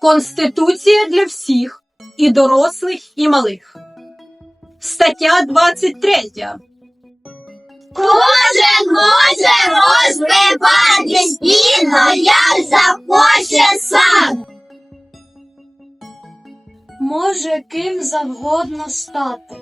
Конституція для всіх, і дорослих, і малих. Стаття 23. Кожен може розвиватись вільно, як захоче сам. Може ким завгодно стати.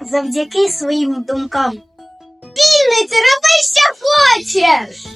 Завдяки своїм думкам. Вільниці, роби, що хочеш.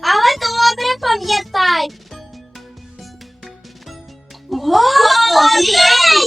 Але добре пам'ятай. Голові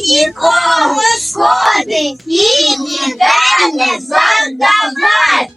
нікому шкоди і ніде не завдавай.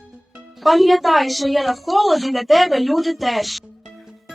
Пам'ятай, що є навколо біля тебе люди теж.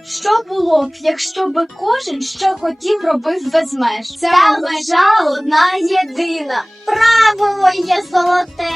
Що було б, якщо би кожен що хотів робив без меж? Ця межа одна єдина. Правило є золоте.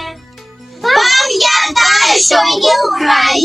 Пам'ятай, що в Україні